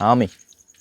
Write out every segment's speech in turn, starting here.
ആമി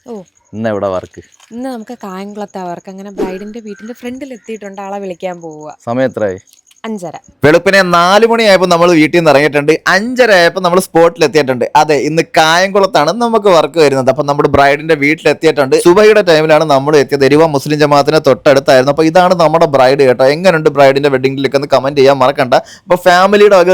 ഓ. ഇന്ന് എവിടെ വർക്ക്? ഇന്ന് നമുക്ക് കായംകുളത്താ വർക്ക്. അങ്ങനെ ബ്രൈഡിന്റെ വീട്ടിന്റെ ഫ്രണ്ടിൽ എത്തിയിട്ടുണ്ട്. ആളെ വിളിക്കാൻ പോവുക. സമയം എത്രയായി? അഞ്ചര. വെളുപ്പിനെ നാല് മണിയായപ്പോൾ നമ്മൾ വീട്ടിൽ നിന്ന് ഇറങ്ങിയിട്ടുണ്ട്. അഞ്ചര ആയപ്പോൾ നമ്മൾ സ്പോട്ടിൽ എത്തിയിട്ടുണ്ട്. അതെ ഇന്ന് കായംകുളത്താണ് നമുക്ക് വർക്ക് വരുന്നത്. അപ്പൊ നമ്മുടെ ബ്രൈഡിന്റെ വീട്ടിൽ എത്തിയിട്ടുണ്ട്. സുബൈയുടെ ടൈമിലാണ് നമ്മൾ എത്തിയത്. എരിവ മുസ്ലിം ജമാഅത്തിന് തൊട്ടടുത്തായിരുന്നു. അപ്പൊ ഇതാണ് നമ്മുടെ ബ്രൈഡ് കേട്ടോ. എങ്ങനെയുണ്ട് ബ്രൈഡിന്റെ വെഡിങ്ങിലേക്ക് ഒന്ന് കമന്റ് ചെയ്യാൻ മറക്കണ്ട. അപ്പൊ ഫാമിലിയുടെ വക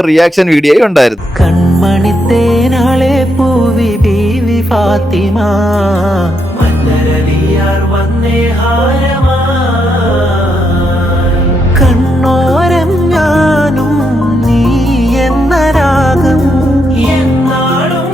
റിയാക്ഷൻ വീഡിയോ ഉണ്ടായിരുന്നു. കൺമണി തേനാളെ പൂവി ബീവി ഫാത്തിമ. മന്നരലിയാർ വന്നേ കണ്ണോരം ഞാനും നീ എന്ന രാഗം. എന്നാളും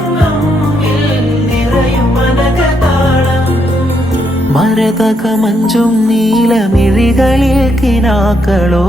മരതക മഞ്ചും നീലമിഴികളിൽ കിനാക്കളോ.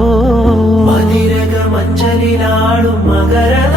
മതിരക മഞ്ചലിലാടും മകരതാരുകങ്ങളോ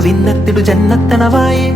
വിന്നത്തിടു ജന്നത്തണവായേ